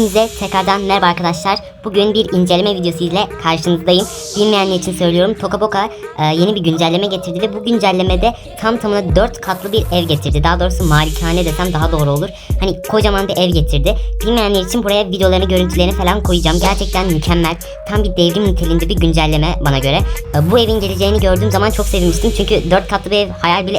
Hepinize tekrardan merhaba arkadaşlar. Bugün bir inceleme videosu ile karşınızdayım. Bilmeyenler için söylüyorum. Tokaboka e, yeni bir güncelleme getirdi ve bu güncellemede tam tamına 4 katlı bir ev getirdi. Daha doğrusu malikane desem daha doğru olur. Hani kocaman bir ev getirdi. Bilmeyenler için buraya videolarını, görüntülerini falan koyacağım. Gerçekten mükemmel. Tam bir devrim niteliğinde bir güncelleme bana göre. E, bu evin geleceğini gördüğüm zaman çok sevinmiştim. Çünkü 4 katlı bir ev hayal bile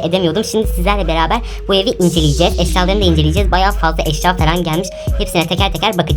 edemiyordum. Şimdi sizlerle beraber bu evi inceleyeceğiz. Eşyalarını da inceleyeceğiz. Bayağı fazla eşya falan gelmiş. Hepsine teker teker bakacağız.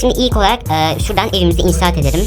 Şimdi ilk olarak e, şuradan evimizi inşaat edelim.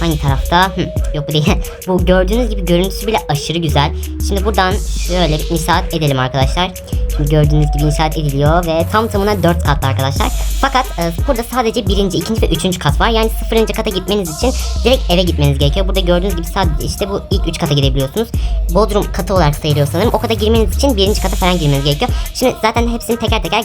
Hangi tarafta? Hı, yok bu değil. bu gördüğünüz gibi görüntüsü bile aşırı güzel. Şimdi buradan şöyle bir inşaat edelim arkadaşlar. Şimdi gördüğünüz gibi inşaat ediliyor ve tam tamına 4 katlı arkadaşlar. Fakat e, burada sadece birinci, ikinci ve üçüncü kat var. Yani sıfırıncı kata gitmeniz için direkt eve gitmeniz gerekiyor. Burada gördüğünüz gibi sadece işte bu ilk üç kata gidebiliyorsunuz. Bodrum katı olarak sayılıyor sanırım. O kata girmeniz için birinci kata falan girmeniz gerekiyor. Şimdi zaten hepsini teker teker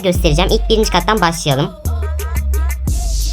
göstereceğim. İlk birinci kattan başlayalım.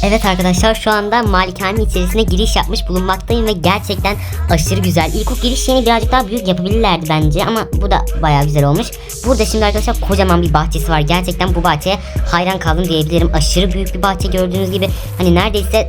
Evet arkadaşlar şu anda malikanenin içerisine giriş yapmış bulunmaktayım ve gerçekten aşırı güzel. İlk o giriş yerini birazcık daha büyük yapabilirlerdi bence ama bu da bayağı güzel olmuş. Burada şimdi arkadaşlar kocaman bir bahçesi var. Gerçekten bu bahçeye hayran kaldım diyebilirim. Aşırı büyük bir bahçe gördüğünüz gibi. Hani neredeyse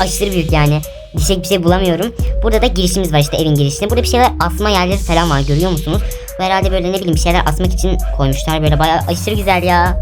aşırı büyük yani. Diyecek bir şey bulamıyorum. Burada da girişimiz var işte evin girişinde. Burada bir şeyler asma yerleri falan var görüyor musunuz? Bu herhalde böyle ne bileyim bir şeyler asmak için koymuşlar. Böyle bayağı aşırı güzel ya.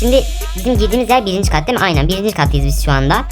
Şimdi bizim girdiğimiz yer birinci kat değil mi? Aynen birinci kattayız biz şu anda.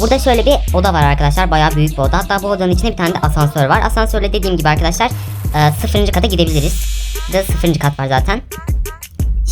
Burada şöyle bir oda var arkadaşlar. Bayağı büyük bir oda. Hatta bu odanın içinde bir tane de asansör var. Asansörle dediğim gibi arkadaşlar e, sıfırıncı kata gidebiliriz. Burada sıfırıncı kat var zaten.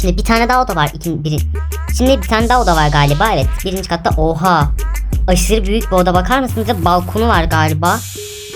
Şimdi bir tane daha oda var. İkin, biri. Şimdi bir tane daha oda var galiba. Evet birinci katta. Oha. Aşırı büyük bir oda. Bakar mısınız? Balkonu var galiba.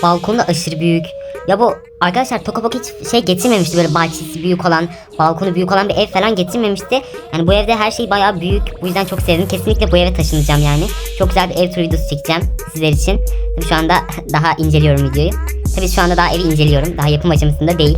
Balkonu da aşırı büyük. Ya bu arkadaşlar Tokabok hiç şey getirmemişti böyle bahçesi büyük olan, balkonu büyük olan bir ev falan getirmemişti. Yani bu evde her şey bayağı büyük. Bu yüzden çok sevdim. Kesinlikle bu eve taşınacağım yani. Çok güzel bir ev turu videosu çekeceğim sizler için. Tabii şu anda daha inceliyorum videoyu. Tabii şu anda daha evi inceliyorum. Daha yapım aşamasında değil.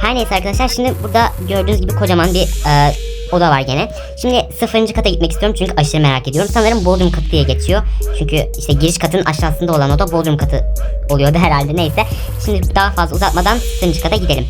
Her neyse arkadaşlar şimdi burada gördüğünüz gibi kocaman bir e, oda var gene. Şimdi sıfırıncı kata gitmek istiyorum çünkü aşırı merak ediyorum. Sanırım Bodrum katı diye geçiyor. Çünkü işte giriş katının aşağısında olan oda Bodrum katı oluyordu herhalde neyse. Şimdi daha fazla uzatmadan sıfırıncı kata gidelim.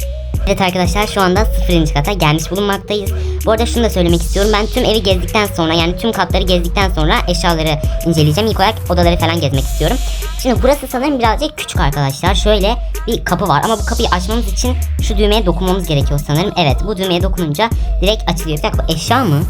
Evet arkadaşlar şu anda sıfırıncı kata gelmiş bulunmaktayız. Bu arada şunu da söylemek istiyorum. Ben tüm evi gezdikten sonra yani tüm katları gezdikten sonra eşyaları inceleyeceğim. İlk olarak odaları falan gezmek istiyorum. Şimdi burası sanırım birazcık küçük arkadaşlar. Şöyle bir kapı var ama bu kapıyı açmamız için şu düğmeye dokunmamız gerekiyor sanırım. Evet bu düğmeye dokununca direkt açılıyor. Bir dakika bu eşya mı?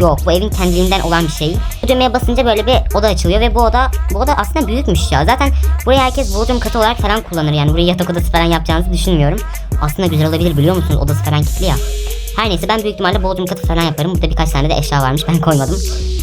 Yok bu evin kendiliğinden olan bir şey. Bu düğmeye basınca böyle bir oda açılıyor ve bu oda bu oda aslında büyükmüş ya. Zaten burayı herkes bodrum katı olarak falan kullanır yani burayı yatak odası falan yapacağınızı düşünmüyorum. Aslında güzel olabilir biliyor musunuz odası falan kilitli ya. Her neyse ben büyük ihtimalle bodrum katı falan yaparım. Burada birkaç tane de eşya varmış ben koymadım.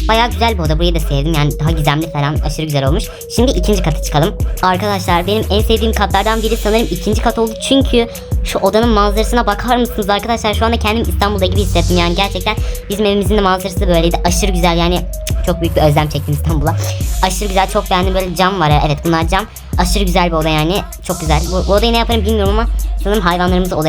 Bayağı güzel bir oda burayı da sevdim yani daha gizemli falan aşırı güzel olmuş. Şimdi ikinci kata çıkalım. Arkadaşlar benim en sevdiğim katlardan biri sanırım ikinci kat oldu çünkü şu odanın manzarasına bakar mısınız arkadaşlar şu anda kendim İstanbul'da gibi hissettim yani gerçekten bizim evimizin de manzarası böyleydi aşırı güzel yani çok büyük bir özlem çektim İstanbul'a. Aşırı güzel çok beğendim böyle cam var ya evet bunlar cam. Aşırı güzel bir oda yani çok güzel. Bu, bu odayı ne yaparım bilmiyorum ama sanırım hayvanlarımızı oda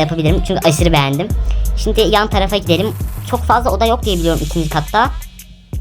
yapabilirim çünkü aşırı beğendim. Şimdi yan tarafa gidelim. Çok fazla oda yok diye biliyorum ikinci katta.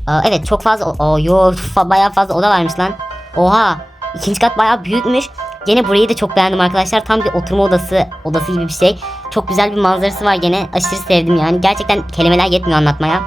Aa, evet çok fazla o yo bayağı fazla oda varmış lan. Oha ikinci kat bayağı büyükmüş. Gene burayı da çok beğendim arkadaşlar. Tam bir oturma odası odası gibi bir şey. Çok güzel bir manzarası var gene. Aşırı sevdim yani. Gerçekten kelimeler yetmiyor anlatmaya.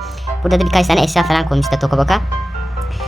Burada da birkaç tane eşya falan koymuşlar Tokaboka.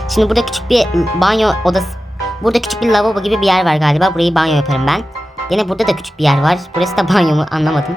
Şimdi burada küçük bir banyo odası. Burada küçük bir lavabo gibi bir yer var galiba. Burayı banyo yaparım ben. Gene burada da küçük bir yer var. Burası da banyo mu anlamadım.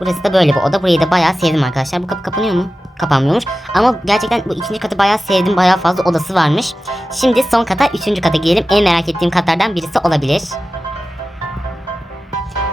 Burası da böyle bir oda. Burayı da bayağı sevdim arkadaşlar. Bu kapı kapanıyor mu? Kapanmıyormuş. Ama gerçekten bu ikinci katı bayağı sevdim. Bayağı fazla odası varmış. Şimdi son kata, üçüncü kata gidelim. En merak ettiğim katlardan birisi olabilir.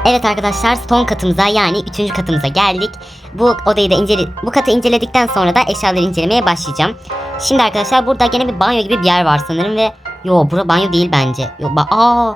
Evet arkadaşlar son katımıza yani üçüncü katımıza geldik. Bu odayı da incele bu katı inceledikten sonra da eşyaları incelemeye başlayacağım. Şimdi arkadaşlar burada gene bir banyo gibi bir yer var sanırım ve yo bura banyo değil bence. Yo ba aa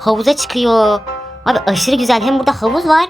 havuza çıkıyor. Abi aşırı güzel. Hem burada havuz var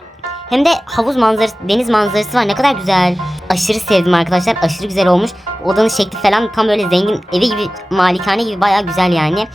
hem de havuz manzarası, deniz manzarası var. Ne kadar güzel. Aşırı sevdim arkadaşlar. Aşırı güzel olmuş. Odanın şekli falan tam böyle zengin evi gibi, malikane gibi bayağı güzel yani.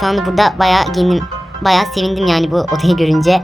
Şu anda burada bayağı yeni, bayağı sevindim yani bu odayı görünce.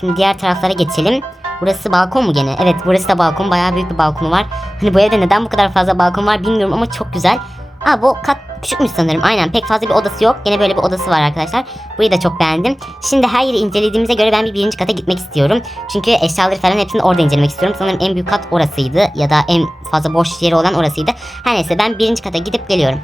Şimdi diğer taraflara geçelim. Burası balkon mu gene? Evet burası da balkon. Bayağı büyük bir balkonu var. Hani bu evde neden bu kadar fazla balkon var bilmiyorum ama çok güzel. Aa bu kat küçükmüş sanırım. Aynen pek fazla bir odası yok. Gene böyle bir odası var arkadaşlar. Burayı da çok beğendim. Şimdi her yeri incelediğimize göre ben bir birinci kata gitmek istiyorum. Çünkü eşyaları falan hepsini orada incelemek istiyorum. Sanırım en büyük kat orasıydı. Ya da en fazla boş yeri olan orasıydı. Her neyse ben birinci kata gidip geliyorum.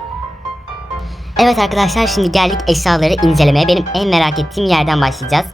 Evet arkadaşlar şimdi geldik eşyaları incelemeye. Benim en merak ettiğim yerden başlayacağız.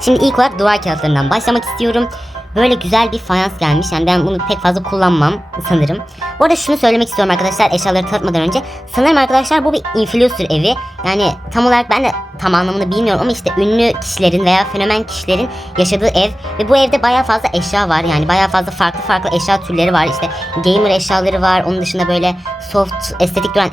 Şimdi ilk olarak duvar kağıtlarından başlamak istiyorum. Böyle güzel bir fayans gelmiş. Yani ben bunu pek fazla kullanmam sanırım. Bu arada şunu söylemek istiyorum arkadaşlar eşyaları tanıtmadan önce. Sanırım arkadaşlar bu bir influencer evi. Yani tam olarak ben de tam anlamını bilmiyorum ama işte ünlü kişilerin veya fenomen kişilerin yaşadığı ev. Ve bu evde baya fazla eşya var. Yani baya fazla farklı farklı eşya türleri var. İşte gamer eşyaları var. Onun dışında böyle soft estetik duran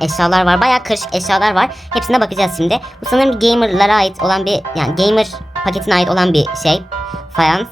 eşyalar var. Baya karışık eşyalar var. Hepsine bakacağız şimdi. Bu sanırım gamerlara ait olan bir yani gamer paketine ait olan bir şey. Fayans.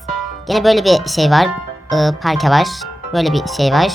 Gene böyle bir şey var. Ee, parke var. Böyle bir şey var.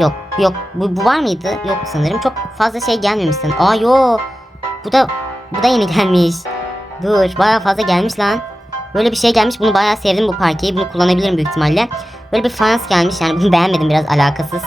Yok yok bu, bu var mıydı? Yok sanırım. Çok fazla şey gelmemiş sanırım. Aa yo. Bu da bu da yeni gelmiş. Dur baya fazla gelmiş lan. Böyle bir şey gelmiş. Bunu bayağı sevdim bu parkeyi. Bunu kullanabilirim büyük ihtimalle. Böyle bir fayans gelmiş. Yani bunu beğenmedim biraz alakasız.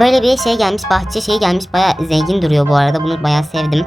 Böyle bir şey gelmiş. Bahçe şey gelmiş. Bayağı zengin duruyor bu arada. Bunu bayağı sevdim.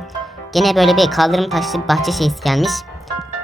Gene böyle bir kaldırım taşlı bahçe şeysi gelmiş.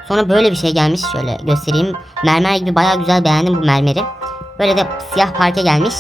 Sonra böyle bir şey gelmiş. Şöyle göstereyim. Mermer gibi bayağı güzel beğendim bu mermeri. Böyle de siyah parke gelmiş.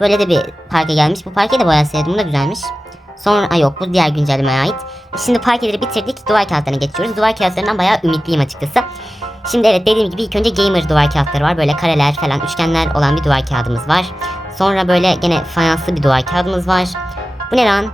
Böyle de bir parke gelmiş. Bu parkeyi de bayağı sevdim. Bu da güzelmiş. Sonra ay yok bu diğer güncellemeye ait. Şimdi parkeleri bitirdik. Duvar kağıtlarına geçiyoruz. Duvar kağıtlarından bayağı ümitliyim açıkçası. Şimdi evet dediğim gibi ilk önce gamer duvar kağıtları var. Böyle kareler falan üçgenler olan bir duvar kağıdımız var. Sonra böyle gene fayanslı bir duvar kağıdımız var. Bu ne lan?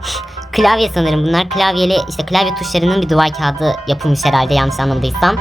Klavye sanırım bunlar. Klavyeli işte klavye tuşlarının bir duvar kağıdı yapılmış herhalde yanlış anlamadıysam.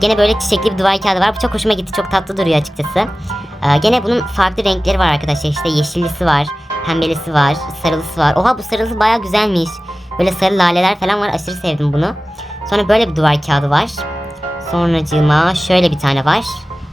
Gene böyle çiçekli bir duvar kağıdı var. Bu çok hoşuma gitti. Çok tatlı duruyor açıkçası. Ee, gene bunun farklı renkleri var arkadaşlar. İşte yeşillisi var. Pembelisi var. Sarılısı var. Oha bu sarılısı baya güzelmiş. Böyle sarı laleler falan var. Aşırı sevdim bunu. Sonra böyle bir duvar kağıdı var. Sonracığıma şöyle bir tane var.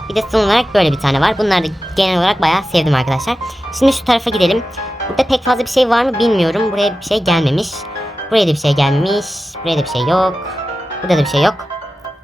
Bir de son olarak böyle bir tane var. Bunları da genel olarak bayağı sevdim arkadaşlar. Şimdi şu tarafa gidelim. Burada pek fazla bir şey var mı bilmiyorum. Buraya bir şey gelmemiş. Buraya da bir şey gelmemiş. Buraya da bir şey yok. Burada da bir şey yok.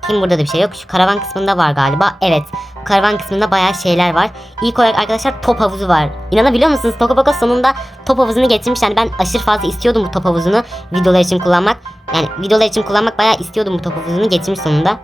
Kim burada da bir şey yok. Şu karavan kısmında var galiba. Evet. Bu karavan kısmında bayağı şeyler var. İlk olarak arkadaşlar top havuzu var. İnanabiliyor musunuz? Toka sonunda top havuzunu getirmiş. Yani ben aşırı fazla istiyordum bu top havuzunu videolar için kullanmak. Yani videolar için kullanmak bayağı istiyordum bu top havuzunu getirmiş sonunda.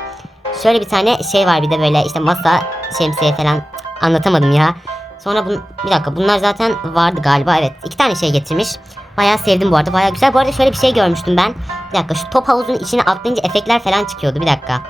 Şöyle bir tane şey var bir de böyle işte masa, şemsiye falan anlatamadım ya. Sonra bun, bir dakika bunlar zaten vardı galiba evet. iki tane şey getirmiş. Bayağı sevdim bu arada bayağı güzel. Bu arada şöyle bir şey görmüştüm ben. Bir dakika şu top havuzun içine atlayınca efektler falan çıkıyordu bir dakika.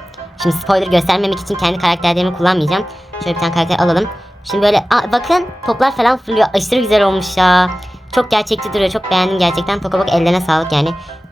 Şimdi spoiler göstermemek için kendi karakterlerimi kullanmayacağım. Şöyle bir tane karakter alalım. Şimdi böyle aa, bakın toplar falan fırlıyor. Aşırı güzel olmuş ya. Çok gerçekçi duruyor. Çok beğendim gerçekten. Toka bak ellerine sağlık yani.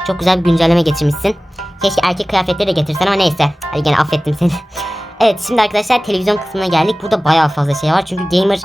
Çok güzel bir güncelleme getirmişsin. Keşke erkek kıyafetleri de getirsen ama neyse. Hadi gene affettim seni. evet şimdi arkadaşlar televizyon kısmına geldik. Burada bayağı fazla şey var. Çünkü gamer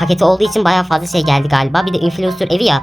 paketi olduğu için bayağı fazla şey geldi galiba. Bir de influencer evi ya.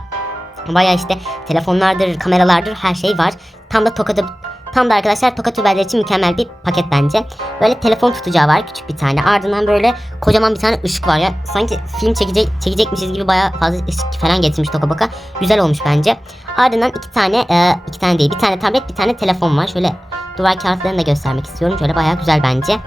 Bayağı işte telefonlardır, kameralardır her şey var. Tam da Tokat'ı Tam da arkadaşlar tokat biberler için mükemmel bir paket bence. Böyle telefon tutacağı var küçük bir tane. Ardından böyle kocaman bir tane ışık var ya. Sanki film çekecek, çekecekmişiz gibi bayağı fazla ışık falan getirmiş Tokabaka. Güzel olmuş bence. Ardından iki tane, e, iki tane değil bir tane tablet bir tane telefon var. Şöyle duvar kağıtlarını da göstermek istiyorum. Şöyle bayağı güzel bence.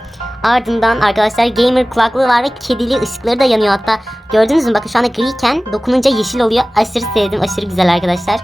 Ardından arkadaşlar gamer kulaklığı var ve kedili ışıkları da yanıyor hatta. Gördünüz mü? Bakın şu anda griyken dokununca yeşil oluyor. Aşırı sevdim. Aşırı güzel arkadaşlar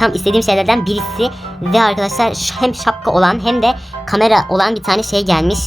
tam istediğim şeylerden birisi. Ve arkadaşlar hem şapka olan hem de kamera olan bir tane şey gelmiş.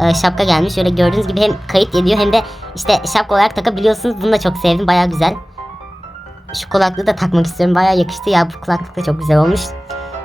Ee, şapka gelmiş. Şöyle gördüğünüz gibi hem kayıt ediyor hem de işte şapka olarak takabiliyorsunuz. Bunu da çok sevdim. Baya güzel. Şu kulaklığı da takmak istiyorum. Baya yakıştı ya. Bu kulaklık da çok güzel olmuş.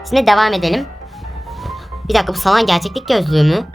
Şimdi devam edelim. Bir dakika bu sanal gerçeklik gözlüğü mü?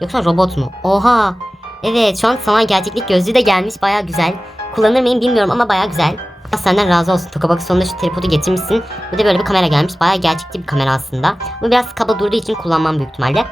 Yoksa robot mu? Oha. Evet şu an sanal gerçeklik gözlüğü de gelmiş. Baya güzel. Kullanır mıyım bilmiyorum ama baya güzel. Allah senden razı olsun. Tokabak sonunda şu tripodu getirmişsin. Bir de böyle bir kamera gelmiş. Baya gerçekçi bir kamera aslında. Bu biraz kaba durduğu için kullanmam büyük ihtimalle.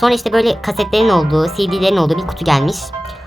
Sonra işte böyle kasetlerin olduğu, CD'lerin olduğu bir kutu gelmiş.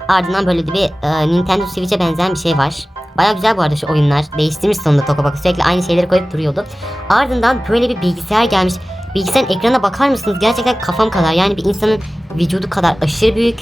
Ardından böyle bir e, Nintendo Switch'e benzeyen bir şey var. Baya güzel bu arada şu oyunlar. Değiştirmiş sonunda Tokabak. Sürekli aynı şeyleri koyup duruyordu. Ardından böyle bir bilgisayar gelmiş. Bilgisayarın ekrana bakar mısınız? Gerçekten kafam kadar. Yani bir insanın vücudu kadar aşırı büyük.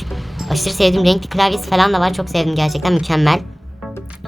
Aşırı sevdiğim renkli klavyesi falan da var. Çok sevdim gerçekten mükemmel.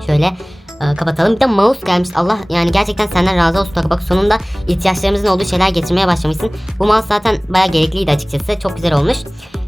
Şöyle e, kapatalım. Bir de mouse gelmiş. Allah yani gerçekten senden razı olsun. Bak sonunda ihtiyaçlarımızın olduğu şeyler getirmeye başlamışsın. Bu mouse zaten baya gerekliydi açıkçası. Çok güzel olmuş.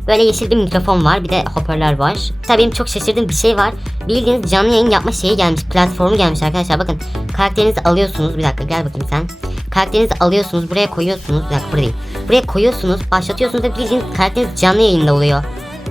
Böyle yeşil bir mikrofon var. Bir de hoparlör var. Tabii benim çok şaşırdığım bir şey var. Bildiğiniz canlı yayın yapma şeyi gelmiş. Platformu gelmiş arkadaşlar. Bakın karakterinizi alıyorsunuz. Bir dakika gel bakayım sen. Karakterinizi alıyorsunuz. Buraya koyuyorsunuz. Bir dakika burada değil. Buraya koyuyorsunuz. Başlatıyorsunuz ve bildiğiniz karakteriniz canlı yayında oluyor.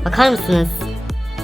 Bakar mısınız?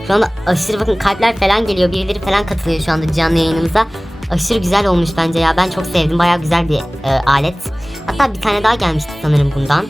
Şu anda aşırı bakın kalpler falan geliyor. Birileri falan katılıyor şu anda canlı yayınımıza. Aşırı güzel olmuş bence ya. Ben çok sevdim. Baya güzel bir e, alet. Hatta bir tane daha gelmişti sanırım bundan.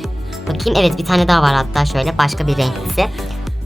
Bakayım evet bir tane daha var hatta şöyle başka bir renklisi.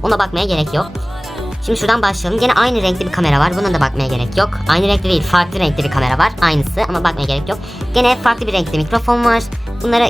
Ona bakmaya gerek yok. Şimdi şuradan başlayalım. Gene aynı renkli bir kamera var. Buna da bakmaya gerek yok. Aynı renkli değil, farklı renkli bir kamera var. Aynısı ama bakmaya gerek yok. Gene farklı bir renkli mikrofon var. Bunlara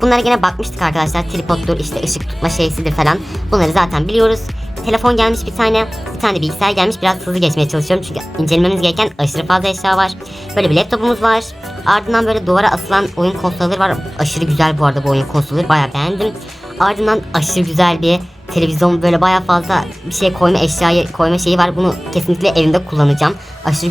Bunlara gene bakmıştık arkadaşlar. Tripoddur, işte ışık tutma şeysidir falan. Bunları zaten biliyoruz. Telefon gelmiş bir tane. Bir tane bilgisayar gelmiş. Biraz hızlı geçmeye çalışıyorum. Çünkü incelememiz gereken aşırı fazla eşya var. Böyle bir laptopumuz var. Ardından böyle duvara asılan oyun konsolları var. Aşırı güzel bu arada bu oyun konsolları. Bayağı beğendim. Ardından aşırı güzel bir televizyon böyle bayağı fazla bir şey koyma eşyayı koyma şeyi var. Bunu kesinlikle evimde kullanacağım. Aşırı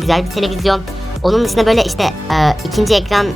güzel bir televizyon. Onun dışında böyle işte e, ikinci ekran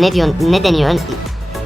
ne diyor ne deniyor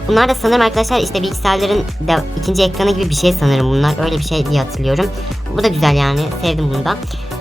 Bunlar da sanırım arkadaşlar işte bilgisayarların da ikinci ekranı gibi bir şey sanırım bunlar. Öyle bir şey diye hatırlıyorum. Bu da güzel yani. Sevdim bunu da.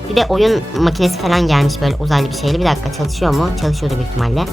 Bir de oyun makinesi falan gelmiş böyle uzaylı bir şeyle. Bir dakika çalışıyor mu? Çalışıyordu büyük ihtimalle.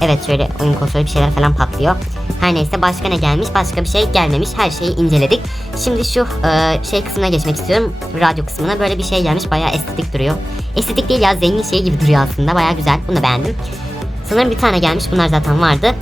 Evet şöyle oyun konsolu bir şeyler falan patlıyor. Her neyse başka ne gelmiş? Başka bir şey gelmemiş. Her şeyi inceledik. Şimdi şu e, şey kısmına geçmek istiyorum. Radyo kısmına böyle bir şey gelmiş. Bayağı estetik duruyor. Estetik değil ya zengin şey gibi duruyor aslında. Bayağı güzel. Bunu beğendim. Sanırım bir tane gelmiş. Bunlar zaten vardı.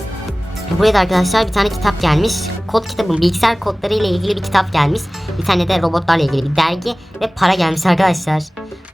Buraya da arkadaşlar bir tane kitap gelmiş. Kod kitabı, bilgisayar kodları ile ilgili bir kitap gelmiş. Bir tane de robotlarla ilgili bir dergi ve para gelmiş arkadaşlar.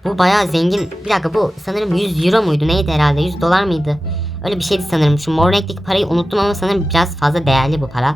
Bu bayağı zengin. Bir dakika bu sanırım 100 euro muydu neydi herhalde 100 dolar mıydı? Öyle bir şeydi sanırım. Şu mor renkteki parayı unuttum ama sanırım biraz fazla değerli bu para.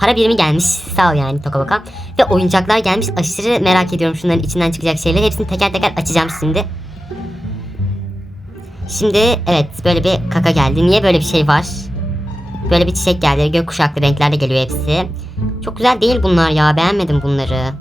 Para birimi gelmiş. Sağ ol yani Toka Boka. Ve oyuncaklar gelmiş. Aşırı merak ediyorum şunların içinden çıkacak şeyleri. Hepsini teker teker açacağım şimdi. Şimdi evet böyle bir kaka geldi. Niye böyle bir şey var? Böyle bir çiçek geldi. Gökkuşaklı renklerde geliyor hepsi. Çok güzel değil bunlar ya. Beğenmedim bunları.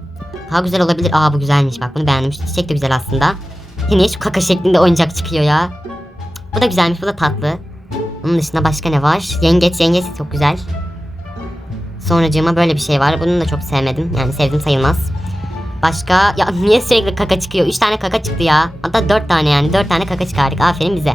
Daha güzel olabilir. Aa bu güzelmiş. Bak bunu beğendim. Şu çiçek de güzel aslında. Niye şu kaka şeklinde oyuncak çıkıyor ya? Bu da güzelmiş. Bu da tatlı. Onun dışında başka ne var? Yengeç. Yengeç çok güzel. Sonracığıma böyle bir şey var. Bunu da çok sevmedim. Yani sevdim sayılmaz. Başka ya niye sürekli kaka çıkıyor? 3 tane kaka çıktı ya. Hatta 4 tane yani. 4 tane kaka çıkardık. Aferin bize.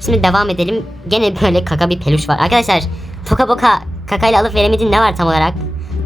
Şimdi devam edelim. Gene böyle kaka bir peluş var. Arkadaşlar toka boka kakayla alıp veremediğin ne var tam olarak?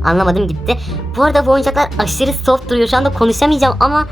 Anlamadım gitti. Bu arada bu oyuncaklar aşırı soft duruyor. Şu anda konuşamayacağım ama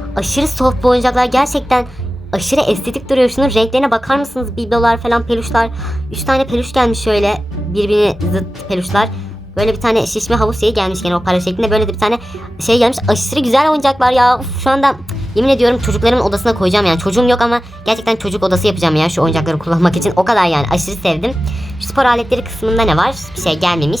aşırı soft bu oyuncaklar. Gerçekten aşırı estetik duruyor. Şunun renklerine bakar mısınız? Biblolar falan peluşlar. 3 tane peluş gelmiş şöyle. Birbirine zıt peluşlar. Böyle bir tane şişme havuz şeyi gelmiş gene o para şeklinde. Böyle de bir tane şey gelmiş. Aşırı güzel oyuncaklar ya. Uf, şu anda yemin ediyorum çocuklarımın odasına koyacağım yani. Çocuğum yok ama gerçekten çocuk odası yapacağım ya şu oyuncakları kullanmak için. O kadar yani aşırı sevdim. Spor aletleri kısmında ne var? Bir şey gelmemiş.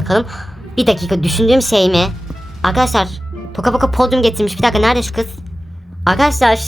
Bakalım. Bir dakika düşündüğüm şey mi? Arkadaşlar Toka Boka podyum getirmiş. Bir dakika nerede şu kız? Arkadaşlar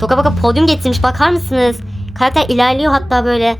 Toka Boka podyum getirmiş. Bakar mısınız? Karakter ilerliyor hatta böyle.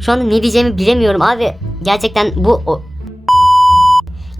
Şu anda ne diyeceğimi bilemiyorum abi. Gerçekten bu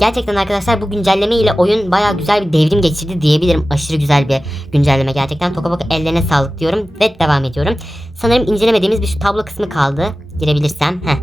Gerçekten arkadaşlar bu güncelleme ile oyun baya güzel bir devrim geçirdi diyebilirim. Aşırı güzel bir güncelleme gerçekten. Toka boka ellerine sağlık diyorum ve devam ediyorum. Sanırım incelemediğimiz bir şu tablo kısmı kaldı. Girebilirsem. Heh.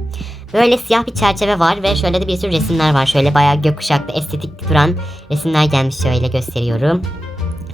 Böyle siyah bir çerçeve var ve şöyle de bir sürü resimler var. Şöyle bayağı gökkuşaklı estetik duran resimler gelmiş şöyle gösteriyorum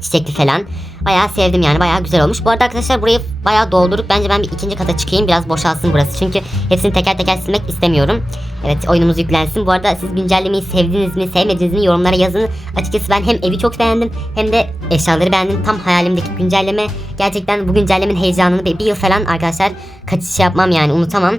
çiçekli falan. Bayağı sevdim yani bayağı güzel olmuş. Bu arada arkadaşlar burayı bayağı doldurup bence ben bir ikinci kata çıkayım biraz boşalsın burası. Çünkü hepsini teker teker silmek istemiyorum. Evet oyunumuz yüklensin. Bu arada siz güncellemeyi sevdiniz mi sevmediniz mi yorumlara yazın. Açıkçası ben hem evi çok beğendim hem de eşyaları beğendim. Tam hayalimdeki güncelleme. Gerçekten bu güncellemenin heyecanını bir, yıl falan arkadaşlar kaçış şey yapmam yani unutamam.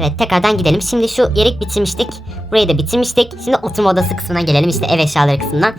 Evet tekrardan gidelim. Şimdi şu yeri bitirmiştik. Burayı da bitirmiştik. Şimdi oturma odası kısmına gelelim. İşte ev eşyaları kısmından.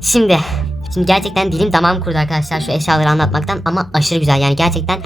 Şimdi Şimdi gerçekten dilim damağım kurudu arkadaşlar şu eşyaları anlatmaktan ama aşırı güzel yani gerçekten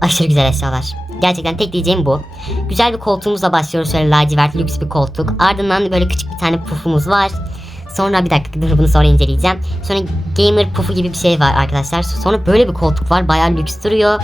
aşırı güzel eşyalar. Gerçekten tek diyeceğim bu. Güzel bir koltuğumuzla başlıyoruz şöyle lacivert lüks bir koltuk. Ardından böyle küçük bir tane pufumuz var. Sonra bir dakika dur bunu sonra inceleyeceğim. Sonra gamer pufu gibi bir şey var arkadaşlar. Sonra böyle bir koltuk var. Bayağı lüks duruyor.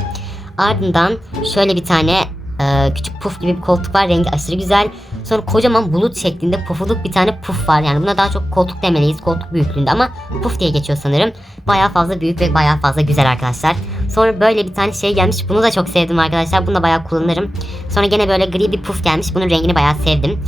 Ardından şöyle bir tane ee, küçük puf gibi bir koltuk var. Rengi aşırı güzel. Sonra kocaman bulut şeklinde pufuluk bir tane puf var. Yani buna daha çok koltuk demeliyiz. Koltuk büyüklüğünde ama puf diye geçiyor sanırım. Baya fazla büyük ve baya fazla güzel arkadaşlar. Sonra böyle bir tane şey gelmiş. Bunu da çok sevdim arkadaşlar. Bunu da baya kullanırım. Sonra gene böyle gri bir puf gelmiş. Bunun rengini baya sevdim.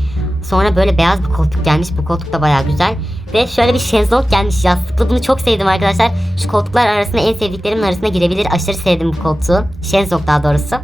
Sonra böyle beyaz bir koltuk gelmiş. Bu koltuk da baya güzel. Ve şöyle bir şezlong gelmiş yastıklı. Bunu çok sevdim arkadaşlar. Şu koltuklar arasında en sevdiklerimin arasına girebilir. Aşırı sevdim bu koltuğu. Şezlong daha doğrusu.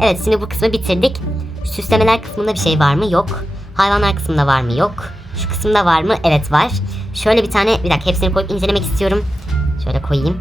Evet şimdi bu kısmı bitirdik. Süslemeler kısmında bir şey var mı? Yok. Hayvanlar kısmında var mı? Yok. Şu kısımda var mı? Evet var. Şöyle bir tane bir dakika hepsini koyup incelemek istiyorum. Şöyle koyayım.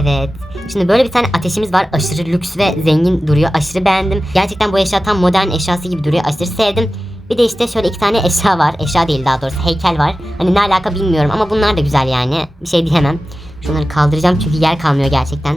Evet. Şimdi böyle bir tane ateşimiz var. Aşırı lüks ve zengin duruyor. Aşırı beğendim. Gerçekten bu eşya tam modern eşyası gibi duruyor. Aşırı sevdim. Bir de işte şöyle iki tane eşya var. Eşya değil daha doğrusu heykel var. Hani ne alaka bilmiyorum ama bunlar da güzel yani. Bir şey diyemem. Şunları kaldıracağım çünkü yer kalmıyor gerçekten.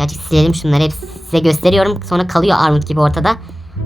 Birazcık silelim şunları hep size gösteriyorum. Sonra kalıyor armut gibi ortada.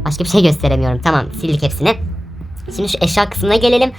Başka bir şey gösteremiyorum. Tamam sildik hepsini. Şimdi şu eşya kısmına gelelim.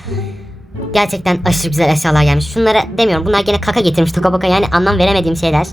Gerçekten aşırı güzel eşyalar gelmiş. Şunlara demiyorum. Bunlar gene kaka getirmiş toka boka yani anlam veremediğim şeyler.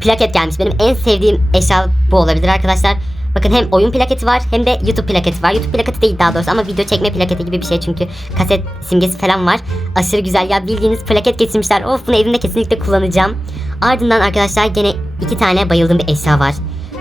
Plaket gelmiş. Benim en sevdiğim eşya bu olabilir arkadaşlar. Bakın hem oyun plaketi var hem de YouTube plaketi var. YouTube plaketi değil daha doğrusu ama video çekme plaketi gibi bir şey çünkü kaset simgesi falan var. Aşırı güzel ya bildiğiniz plaket getirmişler. Of bunu evimde kesinlikle kullanacağım. Ardından arkadaşlar gene iki tane bayıldığım bir eşya var.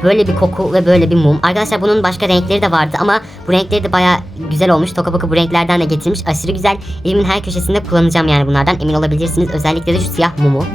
Böyle bir koku ve böyle bir mum. Arkadaşlar bunun başka renkleri de vardı ama bu renkleri de baya güzel olmuş. Toka boka bu renklerden de getirmiş. Aşırı güzel. Evimin her köşesinde kullanacağım yani bunlardan. Emin olabilirsiniz. Özellikle de şu siyah mumu.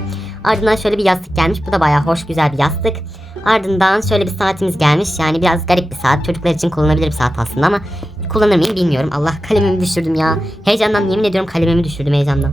Ardından şöyle bir yastık gelmiş. Bu da baya hoş güzel bir yastık. Ardından şöyle bir saatimiz gelmiş. Yani biraz garip bir saat. Çocuklar için kullanılabilir bir saat aslında ama kullanır mıyım bilmiyorum. Allah kalemimi düşürdüm ya. Heyecandan yemin ediyorum kalemimi düşürdüm heyecandan.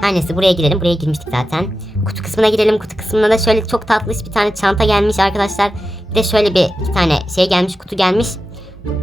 Her neyse buraya girelim. Buraya girmiştik zaten. Kutu kısmına girelim. Kutu kısmına da şöyle çok tatlış bir tane çanta gelmiş arkadaşlar. Bir de şöyle bir iki tane şey gelmiş. Kutu gelmiş.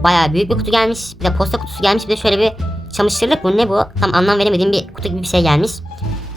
Bayağı büyük bir kutu gelmiş. Bir de posta kutusu gelmiş. Bir de şöyle bir çamaşırlık bu ne bu? Tam anlam veremediğim bir kutu gibi bir şey gelmiş.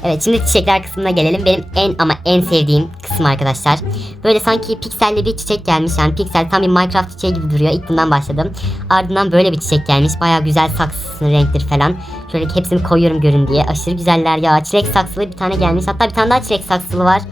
Evet şimdi çiçekler kısmına gelelim. Benim en ama en sevdiğim kısım arkadaşlar. Böyle sanki pikselli bir çiçek gelmiş. Yani piksel tam bir Minecraft çiçeği gibi duruyor. İlk bundan başladım. Ardından böyle bir çiçek gelmiş. Baya güzel saksısının renkleri falan. Şöyle hepsini koyuyorum görün diye. Aşırı güzeller ya. Çilek saksılı bir tane gelmiş. Hatta bir tane daha çilek saksılı var.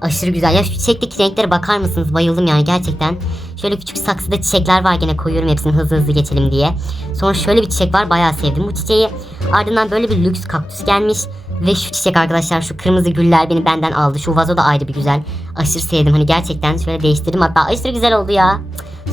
Aşırı güzel. Ya şu çiçekteki renklere bakar mısınız? Bayıldım yani gerçekten. Şöyle küçük saksıda çiçekler var gene koyuyorum hepsini hızlı hızlı geçelim diye. Sonra şöyle bir çiçek var. Bayağı sevdim bu çiçeği. Ardından böyle bir lüks kaktüs gelmiş. Ve şu çiçek arkadaşlar şu kırmızı güller beni benden aldı. Şu vazo da ayrı bir güzel. Aşırı sevdim. Hani gerçekten şöyle değiştirdim. Hatta aşırı güzel oldu ya.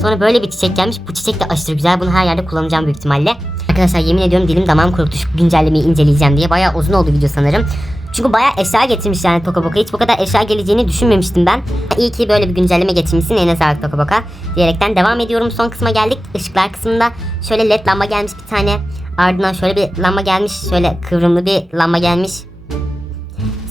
Sonra böyle bir çiçek gelmiş. Bu çiçek de aşırı güzel. Bunu her yerde kullanacağım büyük ihtimalle. Arkadaşlar yemin ediyorum dilim damağım kuruttu şu güncellemeyi inceleyeceğim diye. Bayağı uzun oldu video sanırım. Çünkü bayağı eşya getirmiş yani Toka Boka. Hiç bu kadar eşya geleceğini düşünmemiştim ben. İyi ki böyle bir güncelleme getirmişsin. Eline sağlık Toka Boka. Diyerekten devam ediyorum. Son kısma geldik. Işıklar kısmında şöyle led lamba gelmiş bir tane. Ardından şöyle bir lamba gelmiş. Şöyle kıvrımlı bir lamba gelmiş.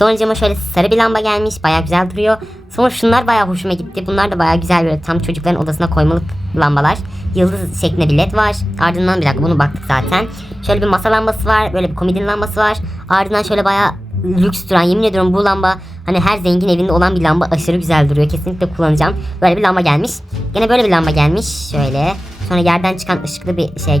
Sonucuma şöyle sarı bir lamba gelmiş. Baya güzel duruyor. Sonra şunlar baya hoşuma gitti. Bunlar da baya güzel böyle tam çocukların odasına koymalık lambalar. Yıldız şeklinde bir led var. Ardından bir dakika bunu baktık zaten. Şöyle bir masa lambası var. Böyle bir komodin lambası var. Ardından şöyle baya lüks duran yemin ediyorum bu lamba hani her zengin evinde olan bir lamba aşırı güzel duruyor. Kesinlikle kullanacağım. Böyle bir lamba gelmiş. Gene böyle bir lamba gelmiş. Şöyle. Sonra yerden çıkan ışıklı bir şey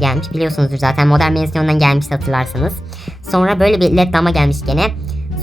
gelmiş. Biliyorsunuzdur zaten modern mensiyon gelmişti hatırlarsanız. Sonra böyle bir led lamba gelmiş gene.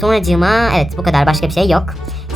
Sonracığıma evet bu kadar başka bir şey yok.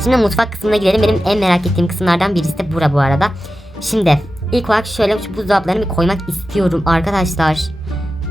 Şimdi mutfak kısmına gidelim. Benim en merak ettiğim kısımlardan birisi de bura bu arada. Şimdi ilk olarak şöyle şu buzdolaplarını bir koymak istiyorum arkadaşlar.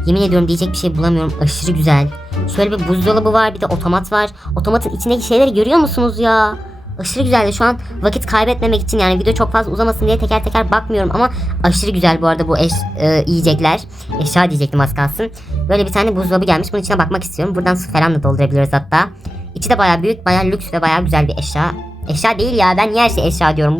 Yemin ediyorum diyecek bir şey bulamıyorum. Aşırı güzel. Şöyle bir buzdolabı var bir de otomat var. Otomatın içindeki şeyleri görüyor musunuz ya? Aşırı güzeldi. Şu an vakit kaybetmemek için yani video çok fazla uzamasın diye teker teker bakmıyorum ama aşırı güzel bu arada bu eş, e, yiyecekler. Eşya diyecektim az kalsın. Böyle bir tane buzdolabı gelmiş. Bunun içine bakmak istiyorum. Buradan su falan da doldurabiliyoruz hatta. İçi de baya büyük, baya lüks ve baya güzel bir eşya. Eşya değil ya ben niye her şey eşya diyorum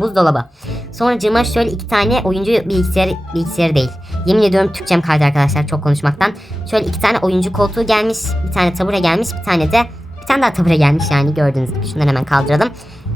buzdolabı. Sonra cıma şöyle iki tane oyuncu bilgisayarı, bilgisayarı değil. Yemin ediyorum Türkçem kaydı arkadaşlar çok konuşmaktan. Şöyle iki tane oyuncu koltuğu gelmiş, bir tane tabure gelmiş, bir tane de bir tane daha tabure gelmiş yani gördüğünüz gibi. Şunları hemen kaldıralım.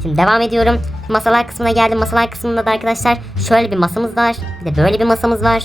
Şimdi devam ediyorum. Masalar kısmına geldim. Masalar kısmında da arkadaşlar şöyle bir masamız var. Bir de böyle bir masamız var.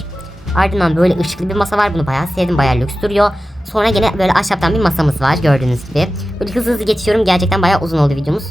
Ardından böyle ışıklı bir masa var. Bunu bayağı sevdim. Bayağı lüks duruyor. Sonra gene böyle ahşaptan bir masamız var gördüğünüz gibi. Böyle hızlı hızlı geçiyorum. Gerçekten bayağı uzun oldu videomuz.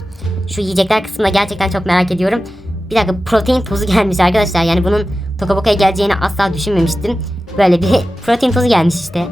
Şu yiyecekler kısmına gerçekten çok merak ediyorum. Bir dakika protein tozu gelmiş arkadaşlar. Yani bunun Tokaboka'ya geleceğini asla düşünmemiştim. Böyle bir protein tozu gelmiş işte.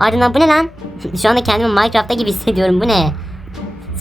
Ardından bu ne lan? Şu anda kendimi Minecraft'ta gibi hissediyorum. Bu ne?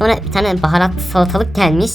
Sonra bir tane baharatlı salatalık gelmiş.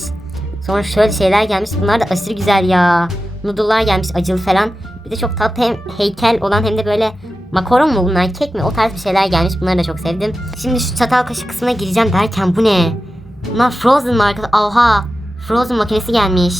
Sonra şöyle şeyler gelmiş. Bunlar da aşırı güzel ya. Noodle'lar gelmiş acılı falan. Bir de çok tatlı hem heykel olan hem de böyle makaron mu bunlar kek mi o tarz bir şeyler gelmiş. Bunları da çok sevdim. Şimdi şu çatal kaşık kısmına gireceğim derken bu ne? Bunlar Frozen markası. Oha. Frozen makinesi gelmiş.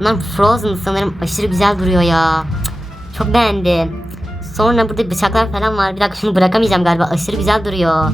Bunlar Frozen sanırım aşırı güzel duruyor ya. Çok beğendim. Sonra burada bıçaklar falan var. Bir dakika şunu bırakamayacağım galiba. Aşırı güzel duruyor.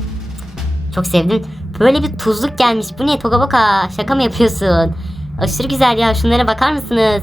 Çok sevdim. Böyle bir tuzluk gelmiş. Bu ne Toga Boka? Şaka mı yapıyorsun? Aşırı güzel ya. Şunlara bakar mısınız?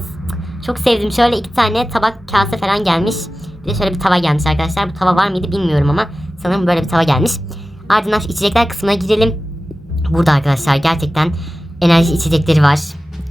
Çok sevdim. Şöyle iki tane tabak kase falan gelmiş. Bir de şöyle bir tava gelmiş arkadaşlar. Bu tava var mıydı bilmiyorum ama sanırım böyle bir tava gelmiş. Ardından şu içecekler kısmına girelim. Burada arkadaşlar gerçekten enerji içecekleri var.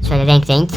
Şöyle renk renk.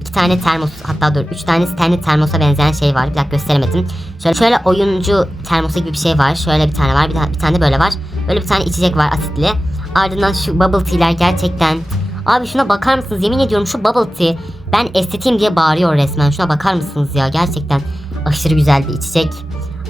İki tane termos hatta dur üç tane Stanley termosa benzeyen şey var. Bir dakika gösteremedim. Şöyle, şöyle oyuncu termosu gibi bir şey var. Şöyle bir tane var. Bir, tane, bir tane böyle var. Böyle bir tane içecek var asitli. Ardından şu bubble tea'ler gerçekten. Abi şuna bakar mısınız? Yemin ediyorum şu bubble tea ben estetiğim diye bağırıyor resmen. Şuna bakar mısınız ya? Gerçekten aşırı güzel bir içecek.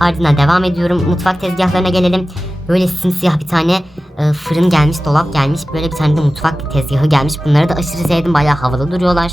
Ardından devam ediyorum. Mutfak tezgahlarına gelelim. Böyle simsiyah bir tane e, fırın gelmiş, dolap gelmiş. Böyle bir tane de mutfak tezgahı gelmiş. Bunları da aşırı sevdim. Bayağı havalı duruyorlar.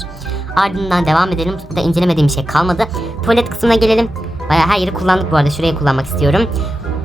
Ardından devam edelim. Burada incelemediğim bir şey kalmadı. Tuvalet kısmına gelelim. Bayağı her yeri kullandık bu arada. Şurayı kullanmak istiyorum.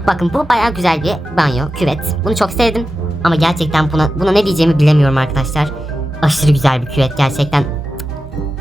Bakın bu bayağı güzel bir banyo, küvet. Bunu çok sevdim. Ama gerçekten buna, buna ne diyeceğimi bilemiyorum arkadaşlar. Aşırı güzel bir küvet gerçekten.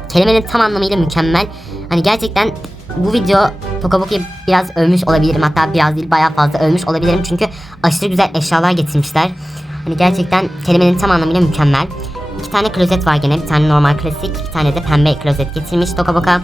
Kelimenin tam anlamıyla mükemmel. Hani gerçekten bu video Tokaboki'yi biraz övmüş olabilirim. Hatta biraz değil bayağı fazla övmüş olabilirim. Çünkü aşırı güzel eşyalar getirmişler. Hani gerçekten kelimenin tam anlamıyla mükemmel. İki tane klozet var gene. Bir tane normal klasik. Bir tane de pembe klozet getirmiş Tokaboka.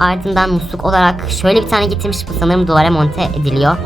Ardından musluk olarak şöyle bir tane getirmiş. Bu sanırım duvara monte ediliyor.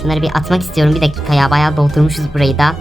Şunları bir atmak istiyorum. Bir dakika ya bayağı doldurmuşuz burayı da.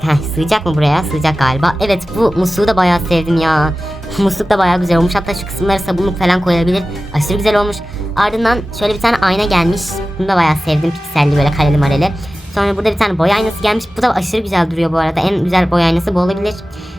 Heh, sığacak mı buraya? Sığacak galiba. Evet bu musluğu da bayağı sevdim ya. Musluk da bayağı güzel olmuş. Hatta şu kısımlara sabunluk falan koyabilir. Aşırı güzel olmuş. Ardından şöyle bir tane ayna gelmiş. Bunu da bayağı sevdim. Pikselli böyle kareli mareli. Sonra burada bir tane boy aynası gelmiş. Bu da aşırı güzel duruyor bu arada. En güzel boy aynası bu olabilir.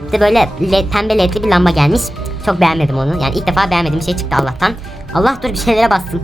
Bir de böyle led, pembe ledli bir lamba gelmiş. Çok beğenmedim onu. Yani ilk defa beğenmediğim şey çıktı Allah'tan. Allah dur bir şeylere bastım.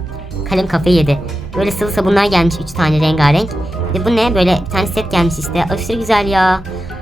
Kalem kafayı yedi. Böyle sıvı sabunlar gelmiş 3 tane rengarenk. De bu ne? Böyle bir tane set gelmiş işte. Aşırı güzel ya.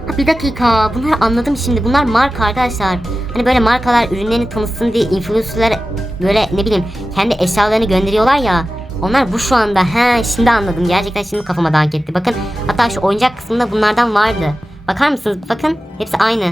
Ha bir dakika. Bunları anladım şimdi. Bunlar marka arkadaşlar. Hani böyle markalar ürünlerini tanıtsın diye influencerlar böyle ne bileyim kendi eşyalarını gönderiyorlar ya. Onlar bu şu anda. He şimdi anladım. Gerçekten şimdi kafama dank etti. Bakın hatta şu oyuncak kısmında bunlardan vardı. Bakar mısınız? Bakın hepsi aynı.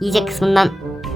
Yiyecek kısmından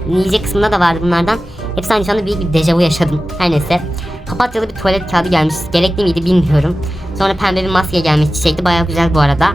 yiyecek kısmında da vardı bunlardan. Hepsi aynı şu anda büyük bir dejavu yaşadım. Her neyse. Papatyalı bir tuvalet kağıdı gelmiş. Gerekli miydi bilmiyorum. Sonra pembe bir maske gelmiş çiçekli. Bayağı güzel bu arada.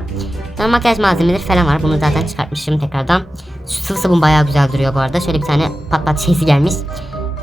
Sonra makyaj malzemeleri falan var. Bunu zaten çıkartmışım tekrardan. Şu sıvı sabun bayağı güzel duruyor bu arada. Şöyle bir tane pat pat şeysi gelmiş.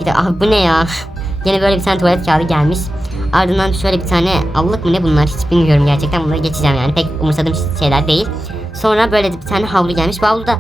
Bir de ah bu ne ya? Yine böyle bir tane tuvalet kağıdı gelmiş. Ardından şöyle bir tane allık mı ne bunlar hiç bilmiyorum gerçekten. Bunları geçeceğim yani. Pek umursadığım şeyler değil. Sonra böyle bir tane havlu gelmiş. Bu havlu da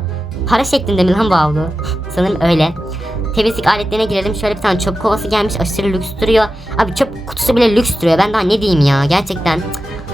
para şeklinde mi lan bu havlu? Sanırım öyle. Temizlik aletlerine girelim. Şöyle bir tane çöp kovası gelmiş. Aşırı lüks duruyor. Abi çöp kutusu bile lüks duruyor. Ben daha ne diyeyim ya gerçekten.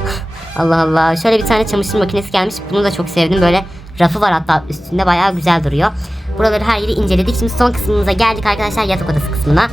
Allah Allah. Şöyle bir tane çamaşır makinesi gelmiş. Bunu da çok sevdim. Böyle rafı var hatta üstünde bayağı güzel duruyor. Buraları her yeri inceledik. Şimdi son kısmımıza geldik arkadaşlar yatak odası kısmına.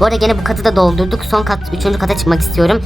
Bu arada gene bu katı da doldurduk. Son kat, üçüncü kata çıkmak istiyorum.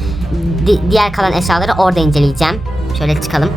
Di- diğer kalan eşyaları orada inceleyeceğim. Şöyle çıkalım.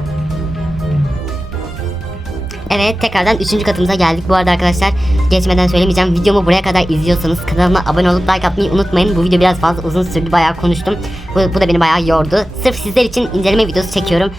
Evet tekrardan 3. katımıza geldik. Bu arada arkadaşlar geçmeden söylemeyeceğim. Videomu buraya kadar izliyorsanız kanalıma abone olup like atmayı unutmayın. Bu video biraz fazla uzun sürdü. Bayağı konuştum. Bu, bu da beni bayağı yordu. Sırf sizler için inceleme videosu çekiyorum.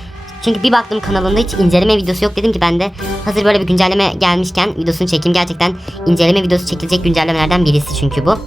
Çünkü bir baktım kanalında hiç inceleme videosu yok dedim ki ben de hazır böyle bir güncelleme gelmişken videosunu çekeyim. Gerçekten inceleme videosu çekilecek güncellemelerden birisi çünkü bu.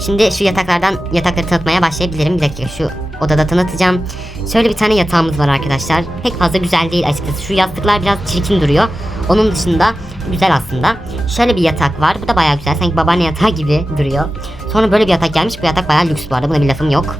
Şimdi şu yataklardan yatakları tanıtmaya başlayabilirim. Bir dakika şu odada tanıtacağım. Şöyle bir tane yatağımız var arkadaşlar. Pek fazla güzel değil açıkçası. Şu yastıklar biraz çirkin duruyor. Onun dışında güzel aslında. Şöyle bir yatak var. Bu da bayağı güzel. Sanki babaanne yatağı gibi duruyor. Sonra böyle bir yatak gelmiş. Bu yatak bayağı lüks bu arada. Buna bir lafım yok.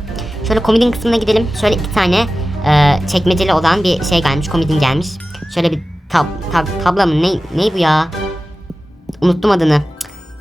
Şöyle komodin kısmına gidelim. Şöyle iki tane e, çekmeceli olan bir şey gelmiş. Komodin gelmiş. Şöyle bir tab, tab tabla mı? Ne, ne bu ya? Unuttum adını.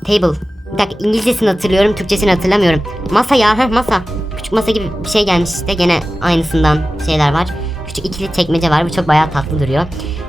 Table. Bir İngilizcesini hatırlıyorum. Türkçesini hatırlamıyorum. Masa ya. Heh, masa. Küçük masa gibi bir şey gelmiş işte. Gene aynısından şeyler var. Küçük ikili çekmece var. Bu çok bayağı tatlı duruyor.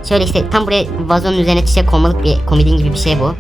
Şöyle işte tam buraya vazonun üzerine çiçek konmalık bir komodin gibi bir şey bu.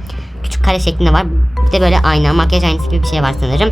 Küçük kare şeklinde var. Bir de böyle ayna, makyaj aynası gibi bir şey var sanırım.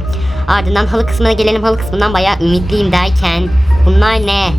Ardından halı kısmına gelelim. Halı kısmından bayağı ümitliyim derken bunlar ne?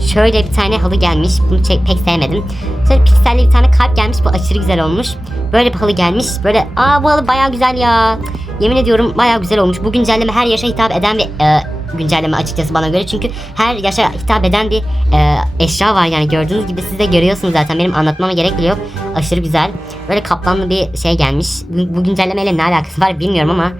Şöyle bir tane halı gelmiş. Bunu çek- pek sevmedim. Şöyle pikselli bir tane kalp gelmiş. Bu aşırı güzel olmuş. Böyle bir halı gelmiş. Böyle aa bu halı bayağı güzel ya. Yemin ediyorum bayağı güzel olmuş. Bu güncelleme her yaşa hitap eden bir e, güncelleme açıkçası bana göre. Çünkü her yaşa hitap eden bir e, eşya var yani gördüğünüz gibi siz de görüyorsunuz zaten benim anlatmama gerek bile yok. Aşırı güzel. Böyle kaplanlı bir şey gelmiş. Bu, bu güncellemeyle ne alakası var bilmiyorum ama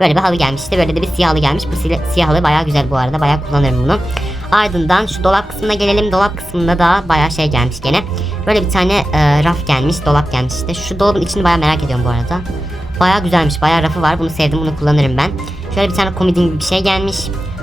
böyle bir halı gelmiş. İşte böyle de bir siyah halı gelmiş. Bu siyah, halı bayağı güzel bu arada. Bayağı kullanırım bunu. Ardından şu dolap kısmına gelelim. Dolap kısmında da bayağı şey gelmiş gene. Böyle bir tane e, raf gelmiş, dolap gelmiş işte. Şu dolabın içini bayağı merak ediyorum bu arada. Bayağı güzelmiş, bayağı rafı var. Bunu sevdim, bunu kullanırım ben. Şöyle bir tane komodin gibi bir şey gelmiş.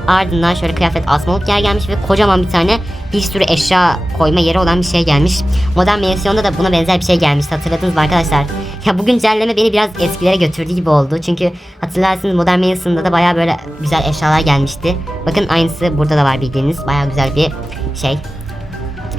Ardından şöyle kıyafet asmalık yer gelmiş ve kocaman bir tane bir sürü eşya koyma yeri olan bir şey gelmiş. Modern Mansion'da da buna benzer bir şey gelmişti hatırladınız mı arkadaşlar? Ya bu güncelleme beni biraz eskilere götürdü gibi oldu. Çünkü hatırlarsınız Modern Mansion'da da baya böyle güzel eşyalar gelmişti. Bakın aynısı burada da var bildiğiniz. Baya güzel bir şey.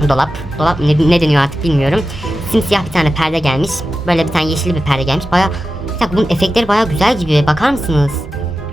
Dolap. Dolap ne, ne deniyor artık bilmiyorum. Simsiyah bir tane perde gelmiş. Böyle bir tane yeşil bir perde gelmiş. Baya bir dakika bunun efektleri baya güzel gibi. Bakar mısınız?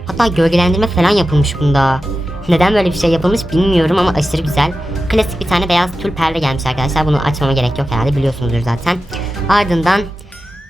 Hatta gölgelendirme falan yapılmış bunda. Neden böyle bir şey yapılmış bilmiyorum ama aşırı güzel. Klasik bir tane beyaz tül perde gelmiş arkadaşlar. Bunu açmama gerek yok herhalde biliyorsunuzdur zaten. Ardından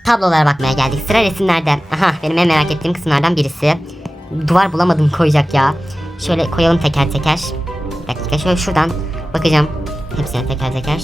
tablolara bakmaya geldik. Sıra resimlerde. Aha benim en merak ettiğim kısımlardan birisi. Duvar bulamadım koyacak ya. Şöyle koyalım teker teker. Bir dakika şöyle şuradan bakacağım. Hepsine teker teker.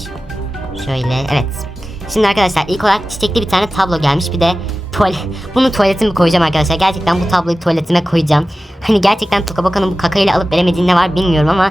Şöyle evet. Şimdi arkadaşlar ilk olarak çiçekli bir tane tablo gelmiş. Bir de tuvalet. Bunu tuvaletime koyacağım arkadaşlar. Gerçekten bu tabloyu tuvaletime koyacağım. Hani gerçekten Tokaboka'nın bu kakayla alıp veremediği ne var bilmiyorum ama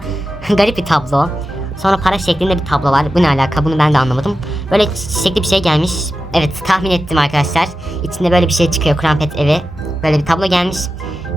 garip bir tablo. Sonra para şeklinde bir tablo var. Bu ne alaka bunu ben de anlamadım. Böyle çiçekli bir şey gelmiş. Evet tahmin ettim arkadaşlar. İçinde böyle bir şey çıkıyor krampet evi. Böyle bir tablo gelmiş.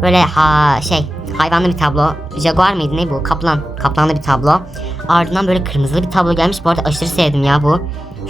Böyle ha şey hayvanlı bir tablo. Jaguar mıydı ne bu? Kaplan. Kaplanlı bir tablo. Ardından böyle kırmızılı bir tablo gelmiş. Bu arada aşırı sevdim ya bu.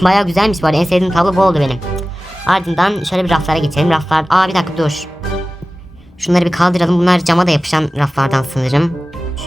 Baya güzelmiş bu arada. En sevdiğim tablo bu oldu benim. Ardından şöyle bir raflara geçelim. Raflar... Aa bir dakika dur. Şunları bir kaldıralım. Bunlar cama da yapışan raflardan sanırım.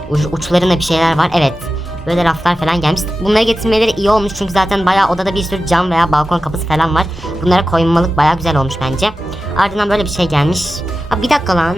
Uç- uçlarında bir şeyler var. Evet. Böyle raflar falan gelmiş. Bunları getirmeleri iyi olmuş çünkü zaten bayağı odada bir sürü cam veya balkon kapısı falan var. Bunlara koymalık bayağı güzel olmuş bence. Ardından böyle bir şey gelmiş. Aa, bir dakika lan.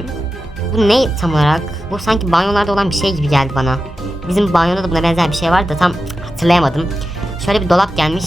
Bu ne tam olarak? Bu sanki banyolarda olan bir şey gibi geldi bana. Bizim banyoda da buna benzer bir şey var da tam hatırlayamadım. Şöyle bir dolap gelmiş.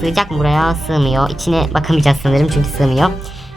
Sığacak mı buraya? Sığmıyor. İçine bakamayacağız sanırım çünkü sığmıyor.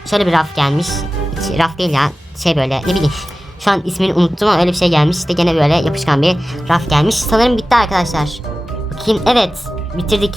Şöyle bir raf gelmiş. İçi, raf değil ya. Şey böyle ne bileyim. Şu an ismini unuttum ama öyle bir şey gelmiş. İşte gene böyle yapışkan bir raf gelmiş. Sanırım bitti arkadaşlar. Bakayım evet bitirdik.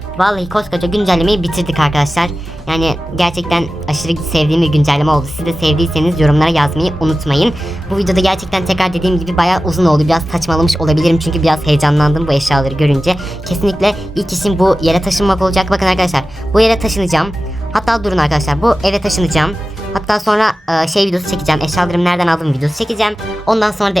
Vallahi koskoca güncellemeyi bitirdik arkadaşlar. Yani gerçekten aşırı sevdiğim bir güncelleme oldu. Siz de sevdiyseniz yorumlara yazmayı unutmayın. Bu videoda gerçekten tekrar dediğim gibi bayağı uzun oldu. Biraz saçmalamış olabilirim çünkü biraz heyecanlandım bu eşyaları görünce. Kesinlikle ilk işim bu yere taşınmak olacak. Bakın arkadaşlar bu yere taşınacağım. Hatta durun arkadaşlar bu eve taşınacağım. Hatta sonra e, şey videosu çekeceğim. Eşyalarımı nereden aldım videosu çekeceğim. Ondan sonra da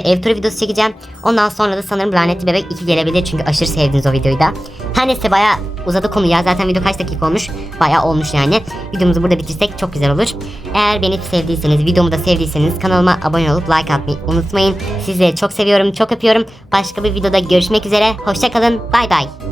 ev turu videosu çekeceğim. Ondan sonra da sanırım Lanetli Bebek 2 gelebilir. Çünkü aşırı sevdiniz o videoyu da. Her neyse baya uzadı konu ya. Zaten video kaç dakika olmuş? Baya olmuş yani. Videomuzu burada bitirsek çok güzel olur. Eğer beni sevdiyseniz, videomu da sevdiyseniz kanalıma abone olup like atmayı unutmayın. Sizleri çok seviyorum, çok öpüyorum. Başka bir videoda görüşmek üzere. Hoşçakalın. Bay bay.